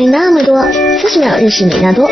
美那么多，四十秒认识美纳多。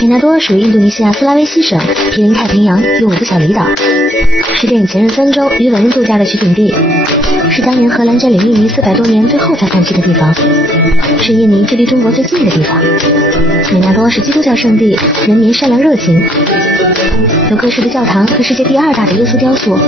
美纳多属于印度尼西亚苏拉威西省，毗邻太平洋，有五个小离岛，是电影《前任三周》与韦恩度假的取景地，是当年荷兰占领印尼四百多年最后才放弃的地方，是印尼距离中国最近的地方。美纳多是基督教圣地，人民善良热情，有各式的教堂和世界第二大的耶稣雕塑，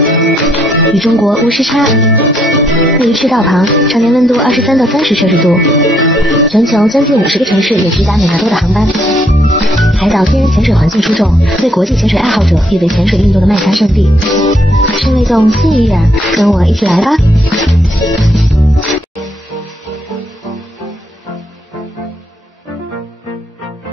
与中国无时差。位于赤道旁，常年温度二十三到三十摄氏度。全球将近五十个城市有直达美纳多的航班。海岛天然潜水环境出众，被国际潜水爱好者誉为潜水运动的麦加圣地。身未动，心已远，跟我一起来吧。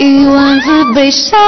一万次悲伤，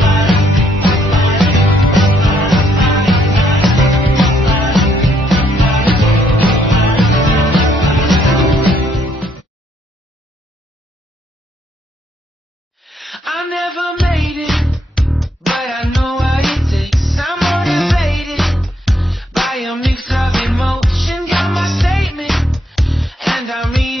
I mean.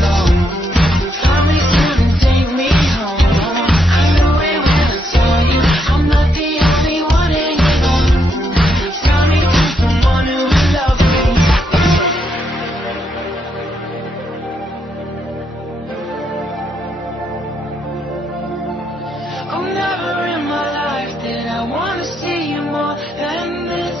Wanna see you more than this.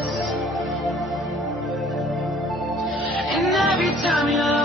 And every time you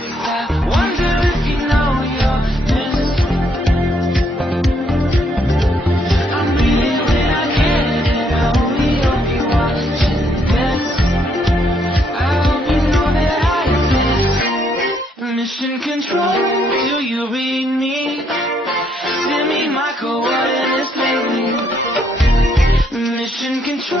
Mission control.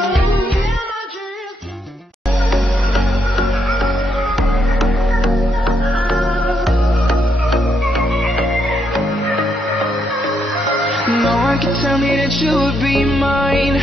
No one can tell me that you would be mine.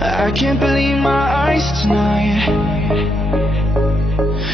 I can't believe my eyes tonight.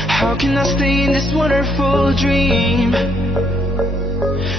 How can I stay in this wonderful dream?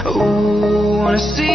Ooh, wanna see